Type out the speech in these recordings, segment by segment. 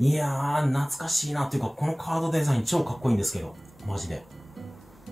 いやー、懐かしいなっていうか、このカードデザイン超かっこいいんですけど。マジで。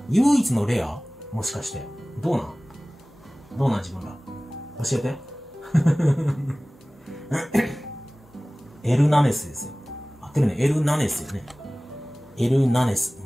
唯一のレア？もしかして。どうなん？どうなん自分ら。教えて。エルナネスですよ。合ってるね。エルナネスよね。エルナネス。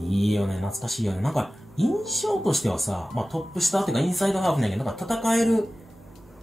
いいよね。懐かしいよね。なんか、印象としてはさ、まあトップ下っていうかインサイドハーフなんやけど、なんか戦える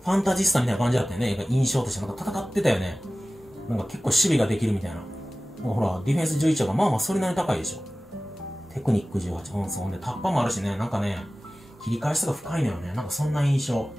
ファンタジスタみたいな感じだったよね。印象としてなんか戦ってたよね。なんか結構守備ができるみたいな。ほら、ディフェンス11がまあまあそれなりに高いでしょ。テクニック18。うん、そう。で、タッパもあるしね、なんかね、切り返しとか深いのよね。なんかそんな印象。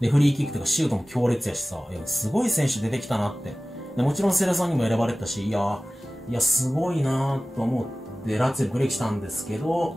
で、フリーキックとかシュートも強烈やしさ、いや、すごい選手出てきたなって。で、もちろんセレさんにも選ばれたし、いや、いや、すごいなと思ってラツェブレーキしたんですけど、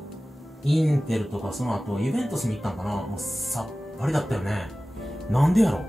インテルとかその後、ユベントスに行ったんかなもうさっぱりだったよね。なんでやろ？う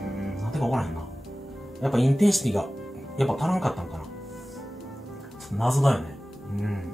ーん、なんてかわからへんな。やっぱインテンシティが、やっぱ足らんかったんかな。ちょっと謎だよね。うん。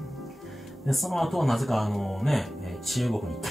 で、その後はなぜかあのね、中国に行った。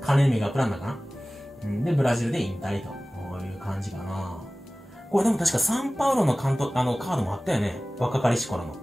金目がプランだかな。うん、で、ブラジルで引退という感じかな。これでも確かサンパウロの監督、あの、カードもあったよね。若かりし頃の。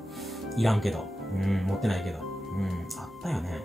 いらんけど。うん、持ってないけど。うん、あったよね。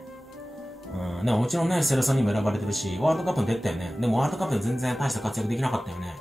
うん、でももちろんね、セレソンにも選ばれてるし、ワールドカップに出たよね。でもワールドカップで全然大した活躍できなかったよね。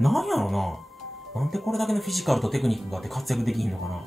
なんやろな。なんでこれだけのフィジカルとテクニックがあって活躍できんのかな。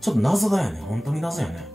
ちょっと謎だよね。本当に謎よね。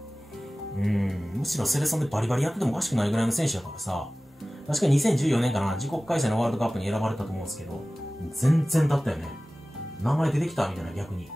うん、むしろセレソンでバリバリやっててもおかしくないぐらいの選手だからさ、確かに2014年かな、自国開催のワールドカップに選ばれたと思うんですけど、全然だったよね。名前出てきたみたいな逆に。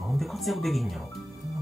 なんで活躍できんやろ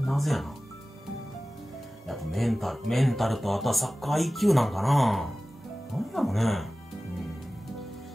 なぜやな。やっぱメンタル、メンタルとあとはサッカー IQ なんかななんやろね。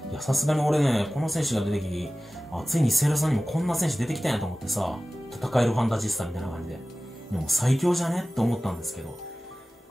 うん。いや、さすがに俺ね、この選手が出てき、あ、ついにセレソンにもこんな選手出てきたんやと思ってさ、戦えるファンタジスタみたいな感じで。でも最強じゃねって思ったんですけど。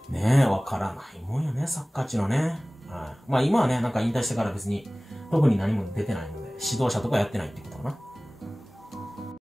ねえ、わからないもんよね、サッカーっちのね。はい。まあ今はね、なんか引退してから別に、特に何も出てないので、指導者とかやってないって